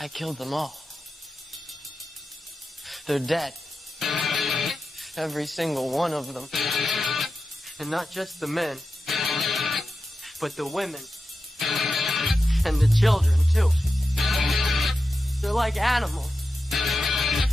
I killed them all. They're dead. Every single one of them. And not just the men, but the women. And the children, too. They're like animals.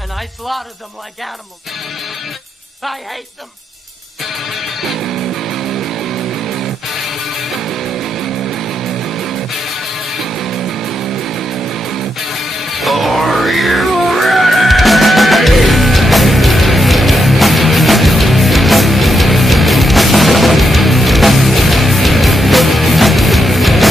And I slaughtered them like animals. I hate them.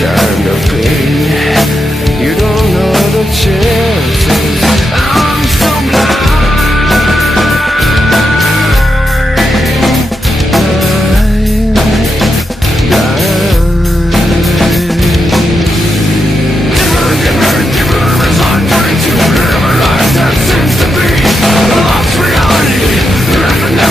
Kind of pain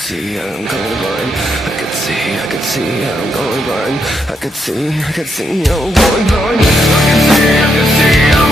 see, I'm going blind. I can see, I can see, I'm going blind. I could see, I could see, I'm going blind. I can see, I can see, I'm